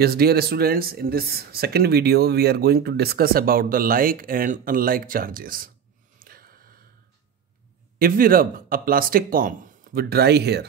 Yes, dear students, in this second video, we are going to discuss about the like and unlike charges. If we rub a plastic comb with dry hair,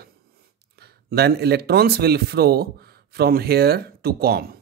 then electrons will flow from hair to comb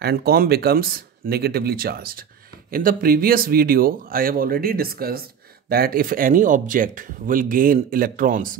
and comb becomes negatively charged. In the previous video, I have already discussed that if any object will gain electrons,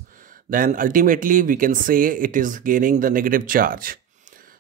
then ultimately we can say it is gaining the negative charge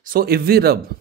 so if we rub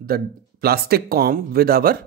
the plastic comb with our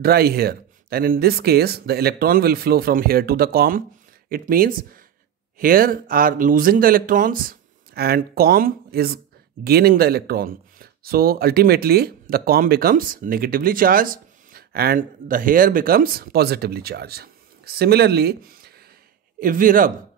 dry hair, then in this case, the electron will flow from here to the comb. It means here are losing the electrons and comb is gaining the electron. So ultimately the comb becomes negatively charged and the hair becomes positively charged. Similarly, if we rub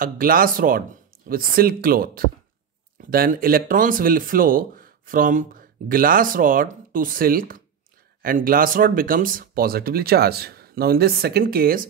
a glass rod with silk cloth, then electrons will flow from glass rod to silk and glass rod becomes positively charged. Now in this second case,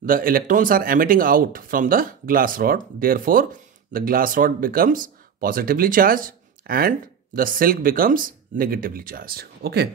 the electrons are emitting out from the glass rod. Therefore, the glass rod becomes positively charged and the silk becomes negatively charged. Okay.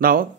Now,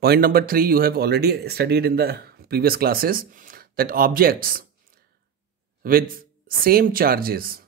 point number three, you have already studied in the previous classes that objects with same charges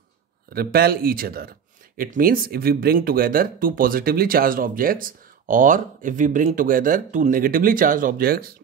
repel each other it means if we bring together two positively charged objects or if we bring together two negatively charged objects,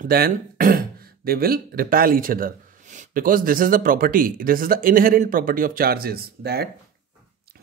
then they will repel each other. Because this is the property, this is the inherent property of charges that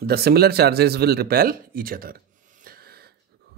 the similar charges will repel each other.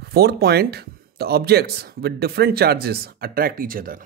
Fourth point, the objects with different charges attract each other.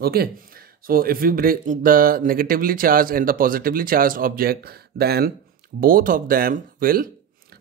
Okay, so if we bring the negatively charged and the positively charged object, then both of them will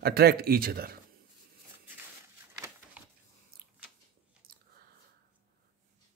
attract each other.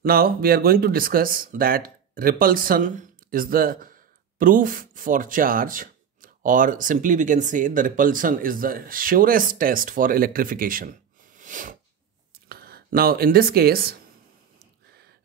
Now we are going to discuss that repulsion is the proof for charge or simply we can say the repulsion is the surest test for electrification. Now in this case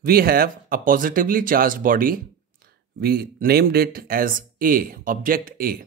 we have a positively charged body we named it as A object A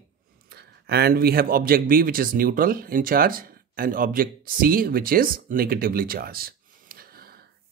and we have object B which is neutral in charge and object C which is negatively charged.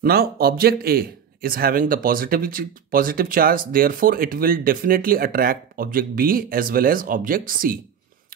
Now object A is having the positive, positive charge therefore it will definitely attract object B as well as object C.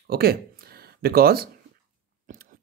Okay because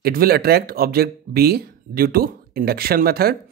it will attract object B due to induction method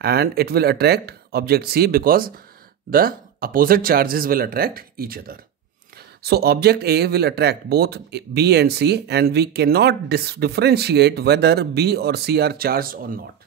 and it will attract object C because the opposite charges will attract each other. So object A will attract both B and C and we cannot differentiate whether B or C are charged or not.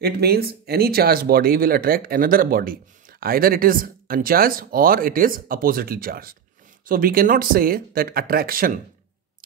It means any charged body will attract another body. Either it is uncharged or it is oppositely charged. So we cannot say that attraction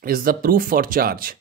is the proof for charge.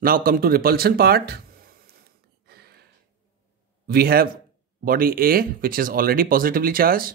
Now come to repulsion part. We have body A which is already positively charged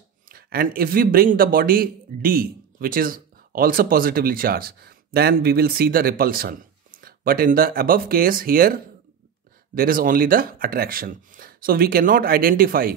and if we bring the body D which is also positively charged then we will see the repulsion. But in the above case here there is only the attraction. So we cannot identify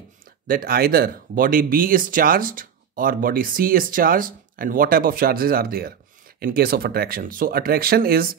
that either body B is charged or body C is charged and what type of charges are there in case of attraction. So attraction is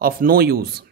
of no use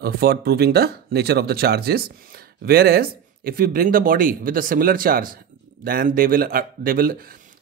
uh, for proving the nature of the charges. Whereas if we bring the body with a similar charge then they will uh, they will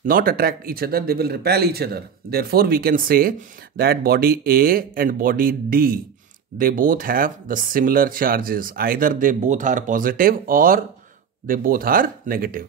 not attract each other they will repel each other. Therefore we can say that body a and body d they both have the similar charges. Either they both are positive or they both are negative.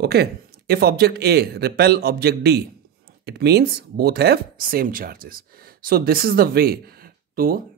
Okay. If object a repel object d it means both have same charges. So this is the way to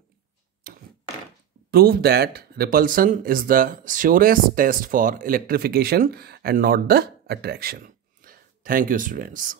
prove that repulsion is the surest test for electrification and not the attraction Thank you students.